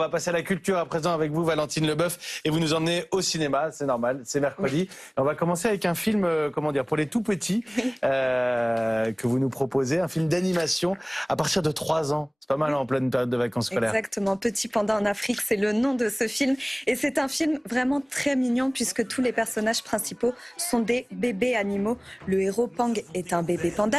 va passer à la culture à présent avec vous, Valentine Leboeuf, et vous nous emmenez au cinéma, c'est normal, c'est mercredi. On va commencer avec un film, euh, comment dire, pour les tout petits, euh, que vous nous proposez, un film d'animation à partir de 3 ans. C'est pas mal en pleine période de vacances scolaires. Exactement, Petit Panda en Afrique, c'est le nom de ce film. Et c'est un film vraiment très mignon puisque tous les personnages principaux sont des bébés animaux. Le héros Pang est un bébé panda,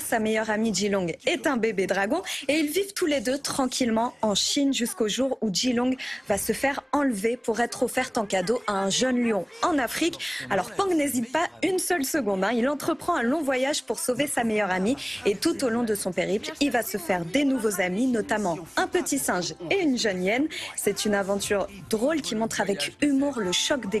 sa meilleure amie Jilong est un bébé dragon et ils vivent tous les deux tranquillement en Chine jusqu'au jour où Jilong va se faire enlever pour être offerte en cadeau à un jeune lion en Afrique. Alors Pang n'hésite pas une seule seconde, hein. il entreprend un long voyage pour sauver sa meilleure amie et tout au long de son périple, il va se faire des nouveaux amis, notamment un petit singe et une jeune hyène. C'est une aventure drôle qui montre avec humour le choc des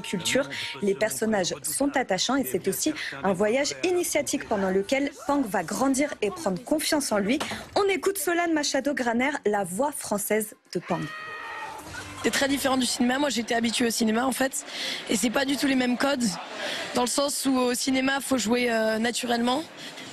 cultures. Les personnages sont attachants et c'est aussi un voyage initiatique pendant lequel Pang va grandir et prendre confiance en lui. On écoute Solane Machado Graner, la voix française de Pang. C'est très différent du cinéma. Moi, j'étais habituée au cinéma, en fait. Et c'est pas du tout les mêmes codes. Dans le sens où au cinéma, faut jouer euh, naturellement.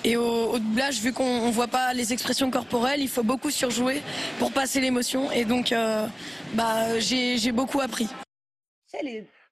Et au, doublage, vu qu'on ne voit pas les expressions corporelles, il faut beaucoup surjouer pour passer l'émotion. Et donc, euh, bah, j'ai beaucoup appris.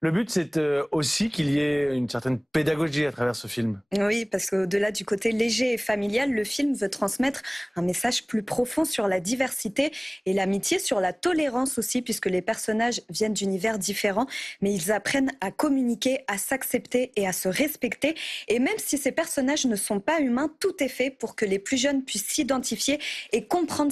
Le but, c'est euh, aussi qu'il y ait une certaine pédagogie à travers ce film. Oui, parce qu'au-delà du côté léger et familial, le film veut transmettre un message plus profond sur la diversité et l'amitié, sur la tolérance aussi, puisque les personnages viennent d'univers différents, mais ils apprennent à communiquer, à s'accepter et à se respecter. Et même si ces personnages ne sont pas humains, tout est fait pour que les plus jeunes puissent s'identifier et comprendre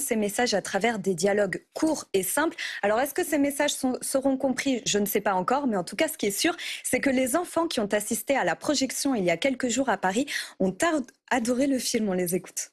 ces messages à travers des dialogues courts et simples. Alors, est-ce que ces messages seront compris? Je ne sais pas encore, mais en tout cas, ce qui est sûr, c'est que les enfants qui ont assisté à la projection il y a quelques jours à Paris ont adoré le film. On les écoute.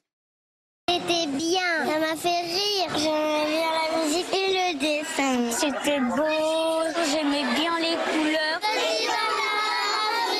C'était bien, ça m'a fait rire. J'aimais bien la musique et le dessin. C'était beau, j'aimais bien les couleurs.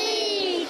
Ils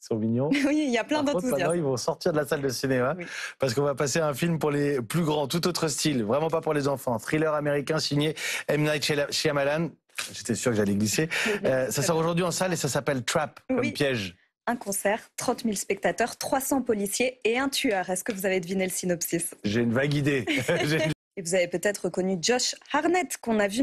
sont mignons. Oui, il y a plein contre, maintenant, ils vont sortir de la salle de cinéma Oui. parce qu'on va passer à un film pour les plus grands, tout autre style, vraiment pas pour les enfants. Thriller américain signé M. Night Shyamalan. J'étais sûr que j'allais glisser. Euh, ça sort aujourd'hui en salle et ça s'appelle Trap, comme Oui. piège. Un concert, 30 000 spectateurs, 300 policiers et un tueur. Est-ce que vous avez deviné le synopsis? J'ai une vague idée. Et vous avez peut-être reconnu Josh Harnett, qu'on a vu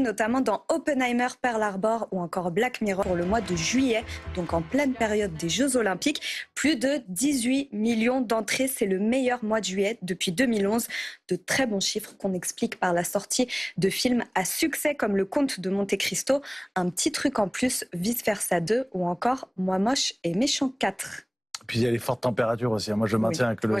notamment dans Oppenheimer, Pearl Harbor ou encore Black Mirror pour le mois de juillet, donc en pleine période des Jeux Olympiques. Plus de 18 millions d'entrées, c'est le meilleur mois de juillet depuis 2011. De très bons chiffres qu'on explique par la sortie de films à succès comme Le Comte de Monte Cristo, Un petit truc en plus, Vice Versa 2 ou encore Moi moche et méchant 4. Puis il y a les fortes températures aussi. Moi, je maintiens que le Ouais.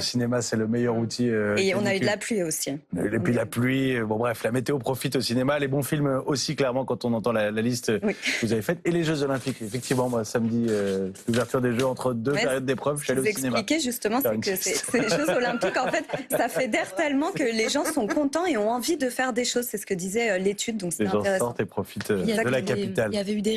cinéma, c'est le meilleur outil. euh, Et on a eu de la pluie aussi. Et puis la pluie, euh, bon bref, la météo profite au cinéma, les bons films aussi, clairement, quand on entend la, la liste Oui. que vous avez faite, et les Jeux Olympiques. Effectivement, moi, samedi, euh, l'ouverture des Jeux entre deux périodes d'épreuve, je suis allé au cinéma. expliquer justement, c'est que ces Jeux Olympiques, en fait, ça fédère tellement que les gens sont contents et ont envie de faire des choses. C'est ce que disait euh, l'étude, donc c'est Les gens intéressant. sortent et profitent de la des- capitale. il y avait eu des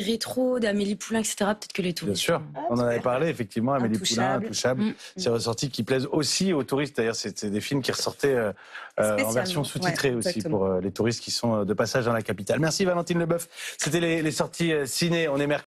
rétros d'Amélie Poulain, etc. Peut-être que les Bien touristes. sûr, on en avait parlé, effectivement, Amélie Poulain, Intouchable. Mm. C'est ressorti qui plaisent aussi aux touristes. D'ailleurs, c'est c'est des films qui ressortaient euh, euh, en version sous-titrée ouais, aussi pour euh, les touristes qui sont euh, de passage dans la capitale. Merci Valentine Leboeuf. C'était les, les sorties ciné. On est mercredi.